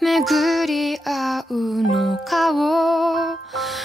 巡り合うのかを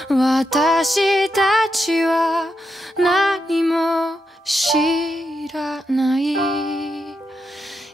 私たちは何も知らない。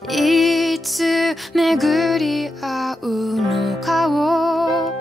いつ巡り合うのかを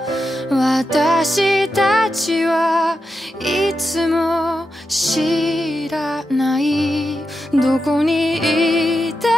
私たちはいつも知らない。どこにいた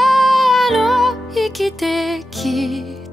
の？生きてき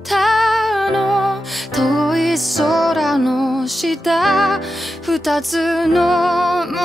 の下二つの物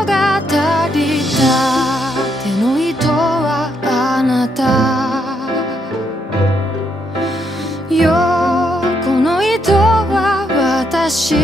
語だ手の糸はあなた。横の糸は私。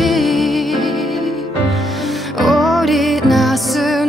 織りなす布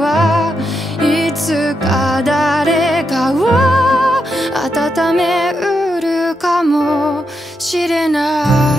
はいつか誰かを温めうるかもしれない。